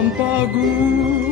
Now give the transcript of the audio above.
San